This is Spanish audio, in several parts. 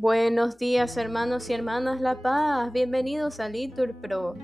Buenos días hermanos y hermanas La Paz, bienvenidos a Litur Pro.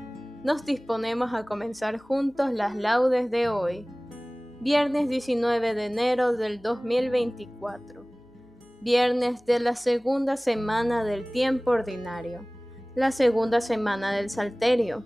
Nos disponemos a comenzar juntos las laudes de hoy, viernes 19 de enero del 2024, viernes de la segunda semana del tiempo ordinario, la segunda semana del Salterio.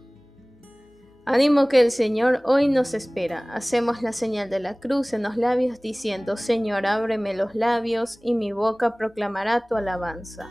Ánimo que el Señor hoy nos espera. Hacemos la señal de la cruz en los labios diciendo, Señor, ábreme los labios y mi boca proclamará tu alabanza.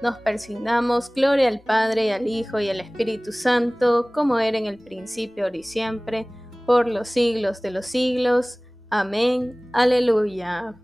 Nos persignamos, gloria al Padre, y al Hijo, y al Espíritu Santo, como era en el principio, ahora y siempre, por los siglos de los siglos. Amén. Aleluya.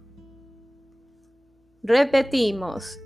Repetimos,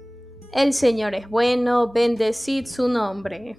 el Señor es bueno, bendecid su nombre.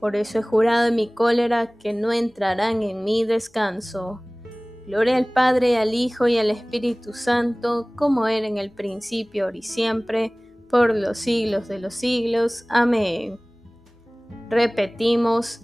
por eso he jurado en mi cólera que no entrarán en mi descanso. Gloria al Padre, al Hijo y al Espíritu Santo, como era en el principio, ahora y siempre, por los siglos de los siglos. Amén. Repetimos,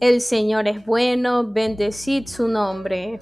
el Señor es bueno, bendecid su nombre.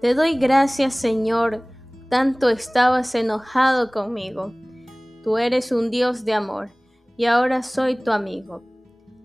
Te doy gracias, Señor, tanto estabas enojado conmigo Tú eres un Dios de amor, y ahora soy tu amigo.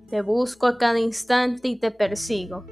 Te busco a cada instante y te persigo.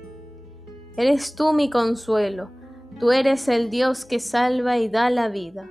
Eres tú mi consuelo, tú eres el Dios que salva y da la vida.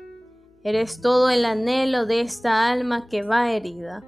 Eres todo el anhelo de esta alma que va herida,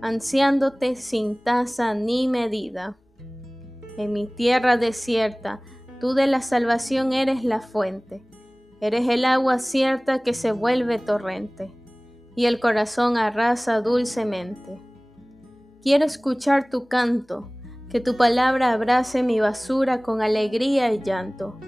ansiándote sin tasa ni medida. En mi tierra desierta, tú de la salvación eres la fuente, eres el agua cierta que se vuelve torrente y el corazón arrasa dulcemente. Quiero escuchar tu canto, que tu palabra abrace mi basura con alegría y llanto,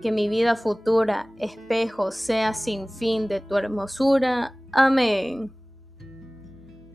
que mi vida futura, espejo, sea sin fin de tu hermosura. Amén.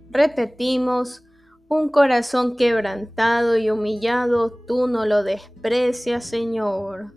Repetimos, un corazón quebrantado y humillado, tú no lo desprecias, Señor.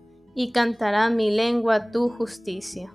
y cantará mi lengua tu justicia.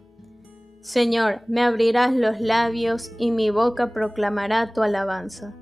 Señor, me abrirás los labios y mi boca proclamará tu alabanza.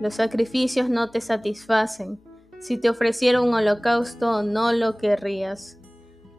Los sacrificios no te satisfacen, Si te ofreciera un holocausto, no lo querrías.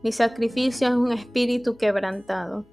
Mi sacrificio es un espíritu quebrantado.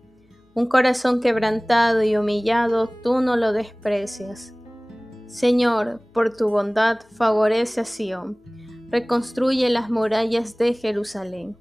Un corazón quebrantado y humillado, tú no lo desprecias. Señor, por tu bondad, favorece a Sión. Reconstruye las murallas de Jerusalén.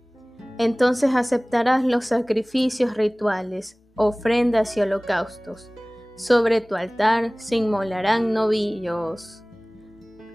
Entonces aceptarás los sacrificios rituales, ofrendas y holocaustos. Sobre tu altar se inmolarán novillos.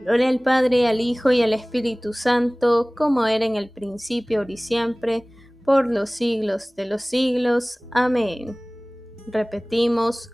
Gloria al Padre, al Hijo y al Espíritu Santo, como era en el principio, ahora y siempre, por los siglos de los siglos. Amén. Repetimos,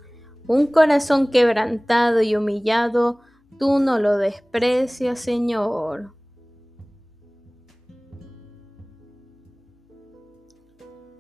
un corazón quebrantado y humillado, tú no lo desprecias, Señor.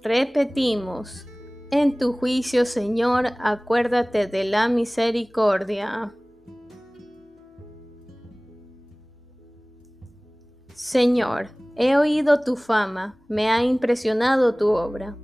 Repetimos, en tu juicio, Señor, acuérdate de la misericordia. Señor, he oído tu fama, me ha impresionado tu obra.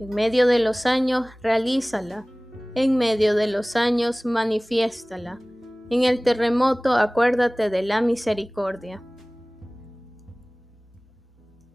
En medio de los años, realízala. En medio de los años, manifiéstala. En el terremoto, acuérdate de la misericordia.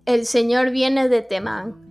El Señor viene de Temán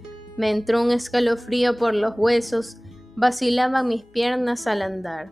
me entró un escalofrío por los huesos, vacilaban mis piernas al andar.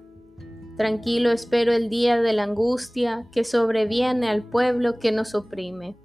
Tranquilo espero el día de la angustia que sobreviene al pueblo que nos oprime.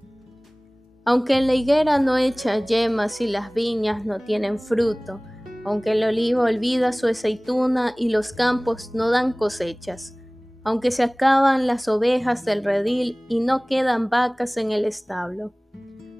Aunque la higuera no echa yemas y las viñas no tienen fruto, aunque el olivo olvida su aceituna y los campos no dan cosechas, aunque se acaban las ovejas del redil y no quedan vacas en el establo.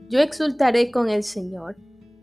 Yo exultaré con el Señor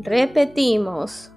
Repetimos,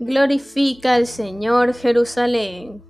glorifica al Señor Jerusalén.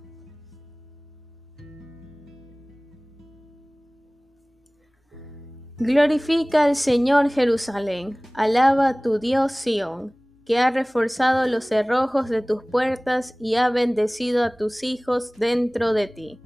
Glorifica al Señor Jerusalén, alaba a tu Dios Sión, que ha reforzado los cerrojos de tus puertas y ha bendecido a tus hijos dentro de ti.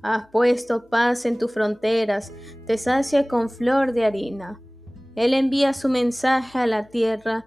Has puesto paz en tus fronteras, te sacia con flor de harina. Él envía su mensaje a la tierra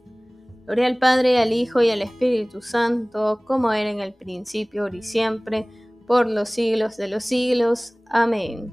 Gloria al Padre, al Hijo y al Espíritu Santo, como era en el principio, ahora y siempre, por los siglos de los siglos. Amén.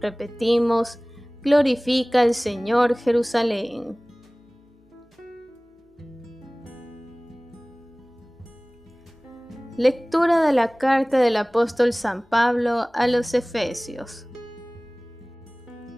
Repetimos, glorifica al Señor Jerusalén. Lectura de la carta del apóstol San Pablo a los Efesios.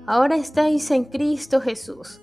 Ahora estáis en Cristo Jesús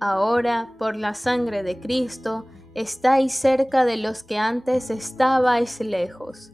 Ahora, por la sangre de Cristo, estáis cerca de los que antes estabais lejos.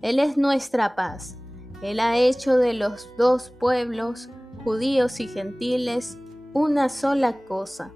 Él es nuestra paz. Él ha hecho de los dos pueblos, judíos y gentiles, una sola cosa,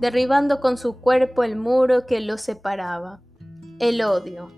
derribando con su cuerpo el muro que los separaba, el odio.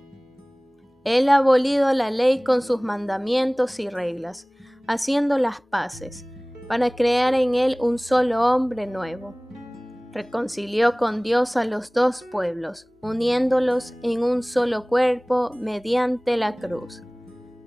Él ha abolido la ley con sus mandamientos y reglas, haciendo las paces, para crear en él un solo hombre nuevo reconcilió con Dios a los dos pueblos, uniéndolos en un solo cuerpo mediante la cruz,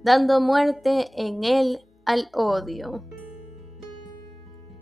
dando muerte en él al odio.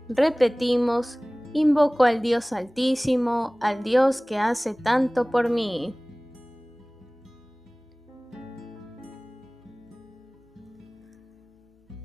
repetimos, invoco al Dios altísimo, al Dios que hace tanto por mí.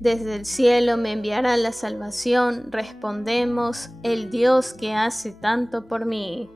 Desde el cielo me enviará la salvación, respondemos, el Dios que hace tanto por mí.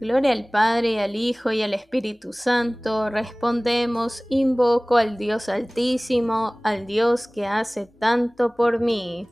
Gloria al Padre, al Hijo y al Espíritu Santo. Respondemos, invoco al Dios Altísimo, al Dios que hace tanto por mí.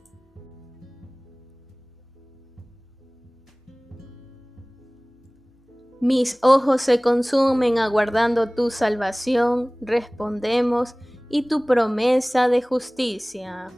Mis ojos se consumen aguardando tu salvación, respondemos, y tu promesa de justicia.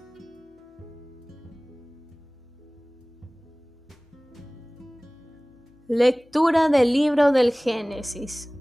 Lectura del libro del Génesis.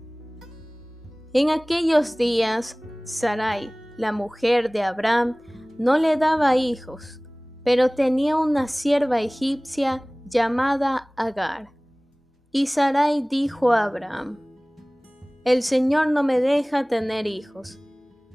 En aquellos días, Sarai, la mujer de Abraham, no le daba hijos, pero tenía una sierva egipcia llamada Agar. Y Sarai dijo a Abraham, El Señor no me deja tener hijos.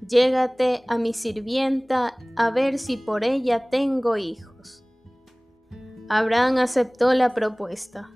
Llégate a mi sirvienta a ver si por ella tengo hijos. Abraham aceptó la propuesta.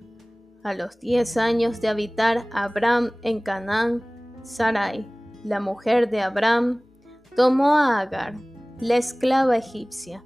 A los diez años de habitar Abraham en Canaán, Sarai, la mujer de Abraham, tomó a Agar, la esclava egipcia,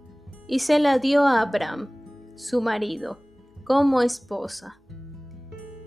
y se la dio a Abraham, su marido, como esposa.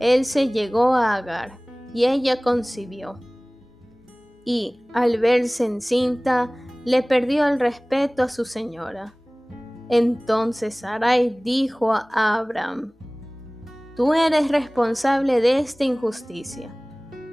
Él se llegó a Agar, y ella concibió. Y, al verse encinta, le perdió el respeto a su señora. Entonces Sarai dijo a Abraham, Tú eres responsable de esta injusticia.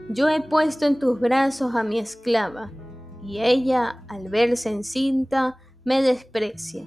Yo he puesto en tus brazos a mi esclava, y ella, al verse encinta, me desprecia.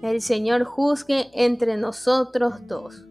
El Señor juzgue entre nosotros dos.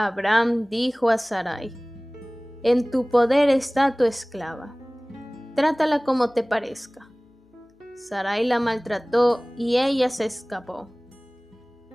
Abraham dijo a Sarai, En tu poder está tu esclava, trátala como te parezca. Sarai la maltrató y ella se escapó.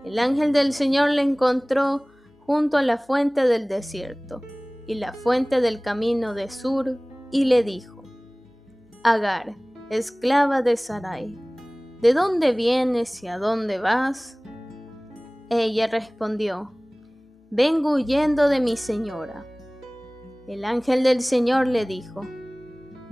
El ángel del Señor la encontró junto a la fuente del desierto y la fuente del camino de Sur, y le dijo, Agar, esclava de Sarai, ¿de dónde vienes y a dónde vas? Ella respondió, Vengo huyendo de mi señora. El ángel del Señor le dijo,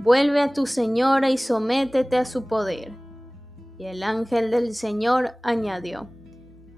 Vuelve a tu señora y sométete a su poder. Y el ángel del Señor añadió,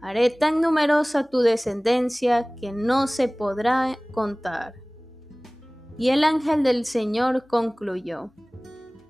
Haré tan numerosa tu descendencia que no se podrá contar. Y el ángel del Señor concluyó,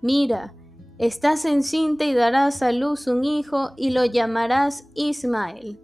Mira, estás encinta y darás a luz un hijo y lo llamarás Ismael,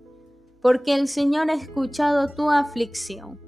porque el Señor ha escuchado tu aflicción.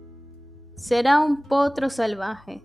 Será un potro salvaje,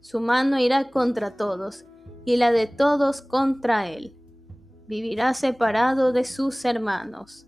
su mano irá contra todos, y la de todos contra él. Vivirá separado de sus hermanos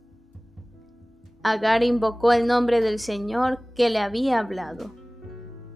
Agar invocó el nombre del Señor que le había hablado.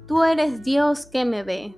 Tú eres Dios que me ve.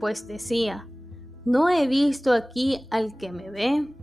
Pues decía, ¿no he visto aquí al que me ve?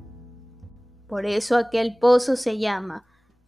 Por eso aquel pozo se llama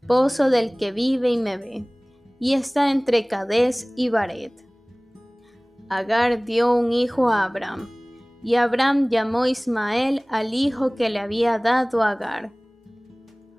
Pozo del que vive y me ve, y está entre Cadés y Baret. Agar dio un hijo a Abraham, y Abraham llamó Ismael al hijo que le había dado Agar.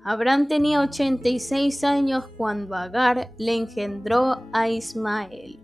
Abraham tenía 86 años cuando Agar le engendró a Ismael.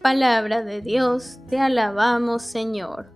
Palabra de Dios, te alabamos Señor.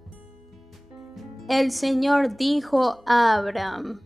El Señor dijo a Abraham,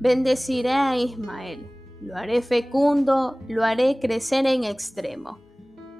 bendeciré a Ismael, lo haré fecundo, lo haré crecer en extremo.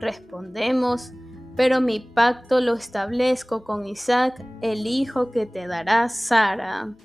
Respondemos, pero mi pacto lo establezco con Isaac, el hijo que te dará Sara.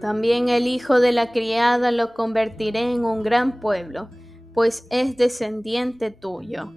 También el hijo de la criada lo convertiré en un gran pueblo, pues es descendiente tuyo.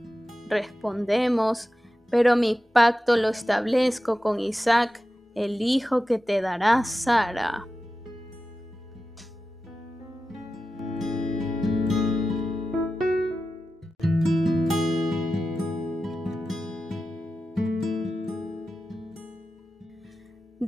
Respondemos, pero mi pacto lo establezco con Isaac, el hijo que te dará Sara.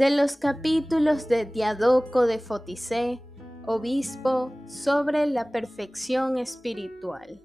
de los capítulos de Diadoco de Foticé, obispo, sobre la perfección espiritual.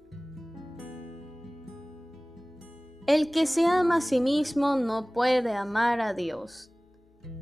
El que se ama a sí mismo no puede amar a Dios.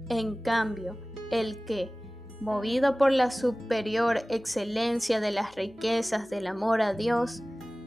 En cambio, el que, movido por la superior excelencia de las riquezas del amor a Dios,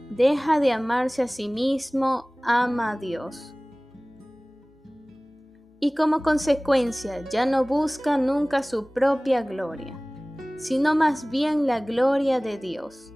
deja de amarse a sí mismo, ama a Dios. Y como consecuencia ya no busca nunca su propia gloria, sino más bien la gloria de Dios.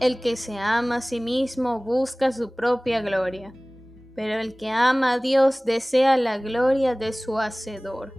El que se ama a sí mismo busca su propia gloria, pero el que ama a Dios desea la gloria de su Hacedor.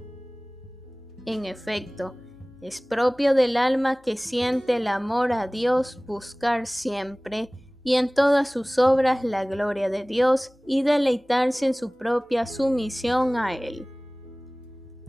En efecto, es propio del alma que siente el amor a Dios buscar siempre y en todas sus obras la gloria de Dios y deleitarse en su propia sumisión a Él.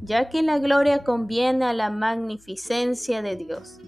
Ya que la gloria conviene a la magnificencia de Dios,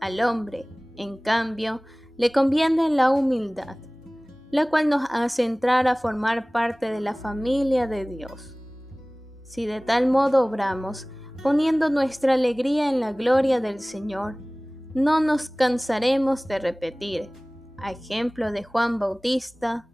al hombre, en cambio, le conviene la humildad, la cual nos hace entrar a formar parte de la familia de Dios. Si de tal modo obramos, poniendo nuestra alegría en la gloria del Señor, no nos cansaremos de repetir, a ejemplo de Juan Bautista,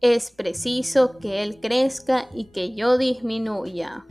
es preciso que Él crezca y que yo disminuya.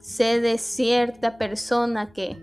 Sé de cierta persona que,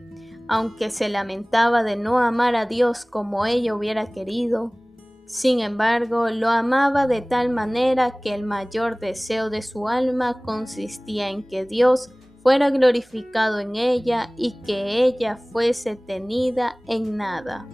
aunque se lamentaba de no amar a Dios como ella hubiera querido, sin embargo lo amaba de tal manera que el mayor deseo de su alma consistía en que Dios fuera glorificado en ella y que ella fuese tenida en nada.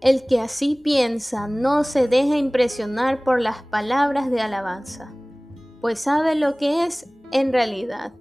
El que así piensa no se deja impresionar por las palabras de alabanza, pues sabe lo que es en realidad.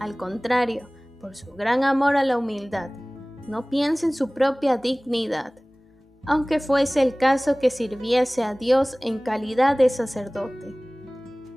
Al contrario, por su gran amor a la humildad, no piensa en su propia dignidad, aunque fuese el caso que sirviese a Dios en calidad de sacerdote.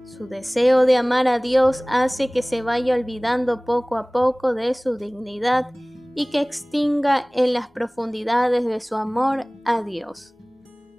Su deseo de amar a Dios hace que se vaya olvidando poco a poco de su dignidad y que extinga en las profundidades de su amor a Dios,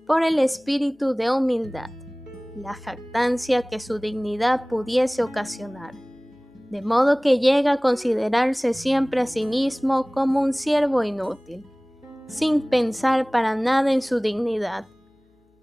por el espíritu de humildad, la jactancia que su dignidad pudiese ocasionar, de modo que llega a considerarse siempre a sí mismo como un siervo inútil, sin pensar para nada en su dignidad,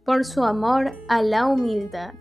por su amor a la humildad.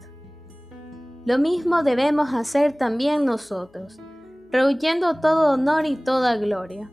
Lo mismo debemos hacer también nosotros, rehuyendo todo honor y toda gloria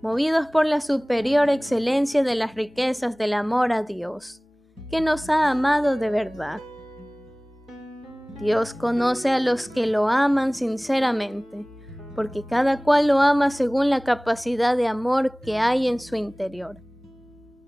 movidos por la superior excelencia de las riquezas del amor a Dios, que nos ha amado de verdad. Dios conoce a los que lo aman sinceramente, porque cada cual lo ama según la capacidad de amor que hay en su interior.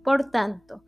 Por tanto,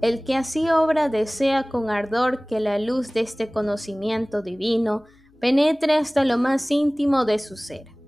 el que así obra desea con ardor que la luz de este conocimiento divino penetre hasta lo más íntimo de su ser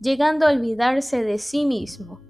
llegando a olvidarse de sí mismo,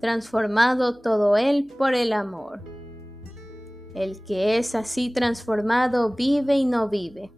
transformado todo él por el amor. El que es así transformado vive y no vive,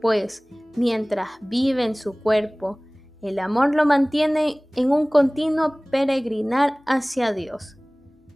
pues mientras vive en su cuerpo, el amor lo mantiene en un continuo peregrinar hacia Dios.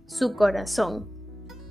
Su corazón,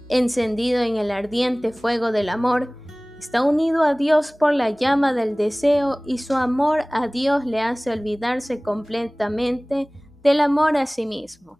encendido en el ardiente fuego del amor, Está unido a Dios por la llama del deseo y su amor a Dios le hace olvidarse completamente del amor a sí mismo.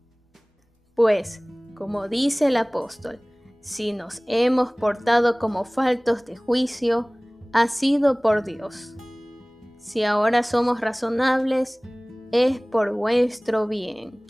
Pues, como dice el apóstol, si nos hemos portado como faltos de juicio, ha sido por Dios. Si ahora somos razonables, es por vuestro bien.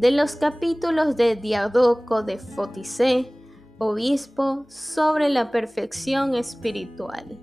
De los capítulos de Diadoco de Foticé, obispo sobre la perfección espiritual.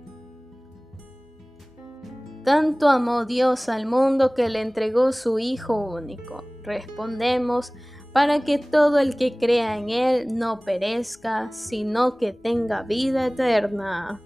Tanto amó Dios al mundo que le entregó su Hijo único. Respondemos, para que todo el que crea en Él no perezca, sino que tenga vida eterna.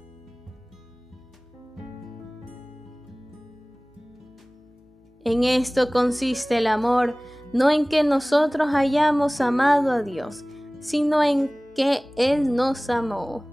En esto consiste el amor, no en que nosotros hayamos amado a Dios, sino en que Él nos amó.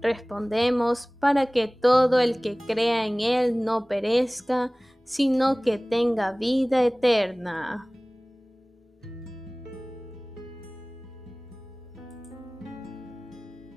Respondemos para que todo el que crea en Él no perezca, sino que tenga vida eterna.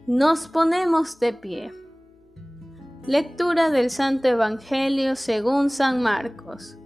Nos ponemos de pie. Lectura del Santo Evangelio según San Marcos.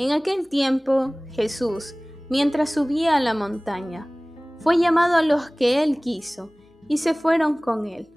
En aquel tiempo Jesús, mientras subía a la montaña, fue llamado a los que él quiso, y se fueron con él.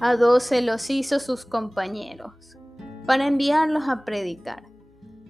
A doce los hizo sus compañeros, para enviarlos a predicar,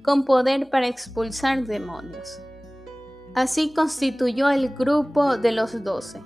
con poder para expulsar demonios. Así constituyó el grupo de los doce.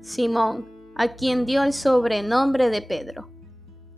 Simón, a quien dio el sobrenombre de Pedro.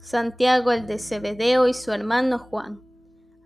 Santiago el de Zebedeo y su hermano Juan,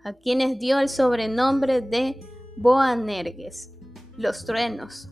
a quienes dio el sobrenombre de Boanerges, los truenos.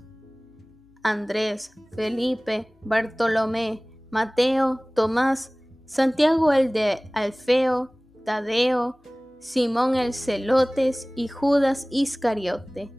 Andrés, Felipe, Bartolomé, Mateo, Tomás, Santiago el de Alfeo, Tadeo, Simón el Celotes y Judas Iscariote,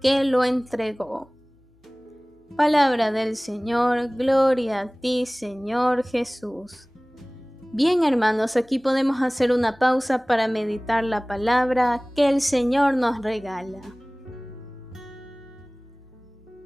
que lo entregó. Palabra del Señor, gloria a ti, Señor Jesús. Bien hermanos, aquí podemos hacer una pausa para meditar la palabra que el Señor nos regala.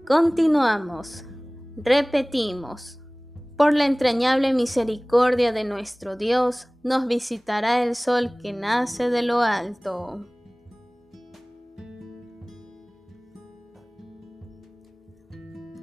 Continuamos. Repetimos. Por la entrañable misericordia de nuestro Dios, nos visitará el sol que nace de lo alto.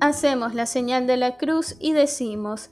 Hacemos la señal de la cruz y decimos,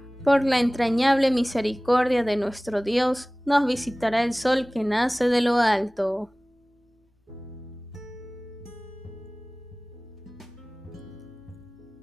por la entrañable misericordia de nuestro Dios, nos visitará el sol que nace de lo alto.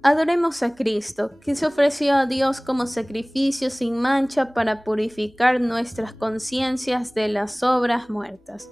Adoremos a Cristo, que se ofreció a Dios como sacrificio sin mancha para purificar nuestras conciencias de las obras muertas.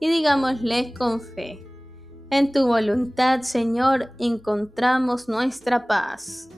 Y digámosle con fe, en tu voluntad, Señor, encontramos nuestra paz.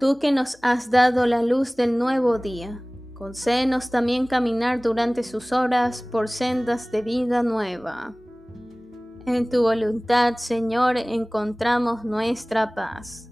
Tú que nos has dado la luz del nuevo día, concédenos también caminar durante sus horas por sendas de vida nueva. En tu voluntad, Señor, encontramos nuestra paz.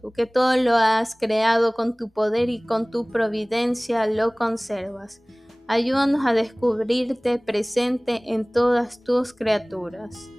Tú que todo lo has creado con tu poder y con tu providencia lo conservas. Ayúdanos a descubrirte presente en todas tus criaturas.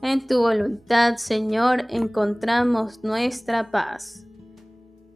En tu voluntad, Señor, encontramos nuestra paz.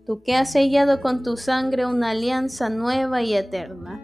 Tú que has sellado con tu sangre una alianza nueva y eterna,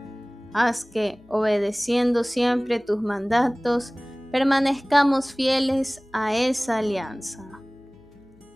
haz que, obedeciendo siempre tus mandatos, permanezcamos fieles a esa alianza.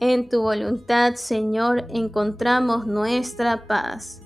En tu voluntad, Señor, encontramos nuestra paz.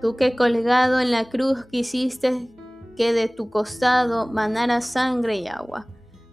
Tú que colgado en la cruz quisiste que de tu costado manara sangre y agua,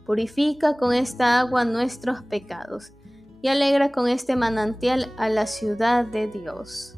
purifica con esta agua nuestros pecados y alegra con este manantial a la ciudad de Dios.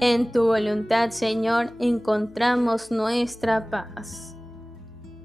En tu voluntad, Señor, encontramos nuestra paz.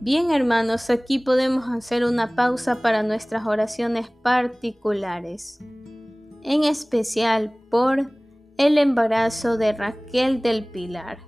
Bien hermanos, aquí podemos hacer una pausa para nuestras oraciones particulares, en especial por el embarazo de Raquel del Pilar,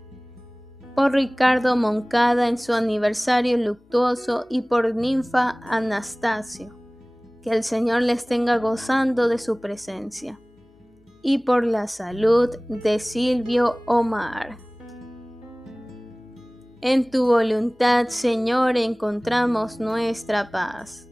por Ricardo Moncada en su aniversario luctuoso y por Ninfa Anastasio, que el Señor les tenga gozando de su presencia, y por la salud de Silvio Omar. En tu voluntad, Señor, encontramos nuestra paz.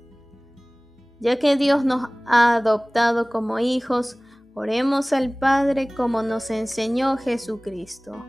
Ya que Dios nos ha adoptado como hijos, oremos al Padre como nos enseñó Jesucristo.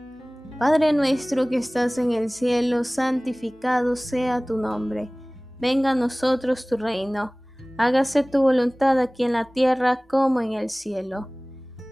Padre nuestro que estás en el cielo, santificado sea tu nombre. Venga a nosotros tu reino. Hágase tu voluntad aquí en la tierra como en el cielo.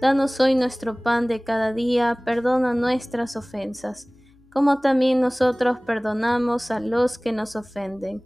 Danos hoy nuestro pan de cada día, perdona nuestras ofensas, como también nosotros perdonamos a los que nos ofenden.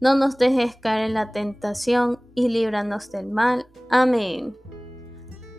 No nos dejes caer en la tentación y líbranos del mal. Amén.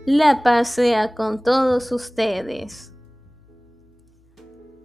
La paz sea con todos ustedes.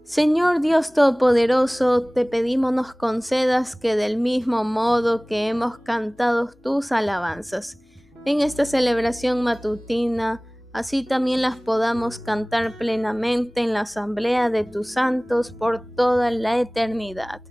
Señor Dios Todopoderoso, te pedimos nos concedas que del mismo modo que hemos cantado tus alabanzas en esta celebración matutina, así también las podamos cantar plenamente en la asamblea de tus santos por toda la eternidad.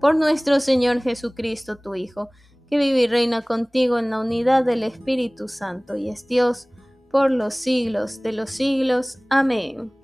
Por nuestro Señor Jesucristo, tu Hijo, que vive y reina contigo en la unidad del Espíritu Santo y es Dios por los siglos de los siglos. Amén.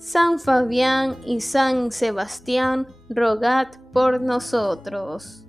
San Fabián y San Sebastián, rogad por nosotros.